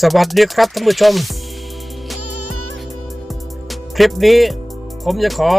สวัสดีครับท่านผู้ชม คลิปนี้ผมจะขอ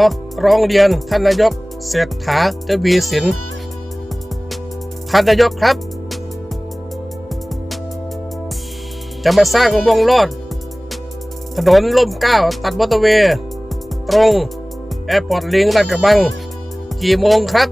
ร้องเรียนท่านนายกเศรษฐาทวีสินท่านนายกครับ จะมาสร้างวงลอด ถนนล่มเก้าตัดมอเตอร์เวย์ ตรง แอร์พอร์ตลิงลาดกระบัง กี่โมงครับ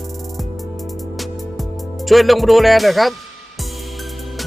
ช่วยลงมาดูแลหน่อยครับ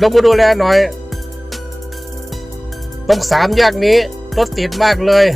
ลงมาดูแลหน่อย ตรงสามแยกนี้รถติดมากเลย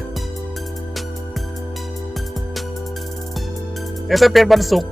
แต่ถ้าเป็นวันศุกร์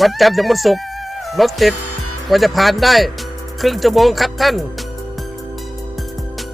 วันจันทร์ถึงวันศุกร์รถติดกว่าจะผ่านได้ครึ่งชั่วโมงครับท่าน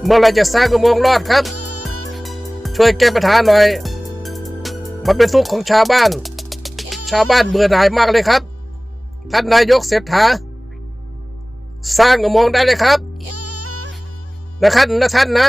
เมื่อไรจะสร้างอุโมงรอดครับ ช่วยแก้ปัญหาหน่อย มันเป็นทุกข์ของชาวบ้าน ชาวบ้านเบื่อหน่ายมากเลยครับ ท่านนายกเศรษฐาสร้างอุโมงได้เลยครับ นะท่านนะท่านนะ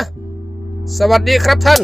สวัสดีครับท่าน